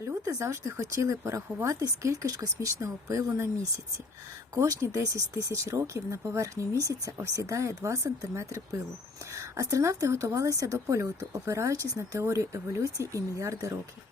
Люди завжди хотіли порахувати, скільки ж космічного пилу на місяці. Кожні 10 тисяч років на поверхню місяця осідає 2 см пилу. Астронавти готувалися до польоту, опираючись на теорію еволюції і мільярди років,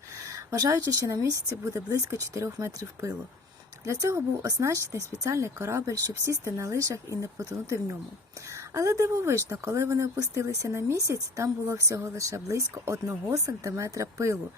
вважаючи, що на місяці буде близько 4 метрів пилу. Для цього був оснащений спеціальний корабель, щоб сісти на лижах і не потонути в ньому. Але дивовижно, коли вони опустилися на місяць, там було всього лише близько одного сантиметра пилу.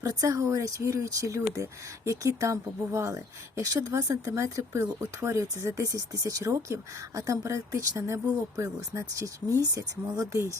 Про це говорять віруючі люди, які там побували. Якщо 2 сантиметри пилу утворюються за 10 тисяч років, а там практично не було пилу, значить місяць молодий.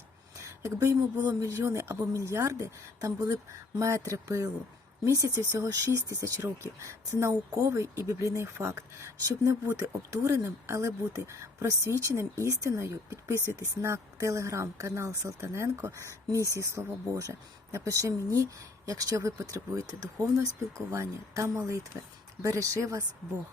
Якби йому було мільйони або мільярди, там були б метри пилу. Місяці всього 6 тисяч років. Це науковий і біблійний факт. Щоб не бути обдуреним, але бути просвіченим істиною, підписуйтесь на телеграм-канал Салтаненко Місії Слово Боже. Напиши мені, якщо ви потребуєте духовного спілкування та молитви. Бережи вас Бог.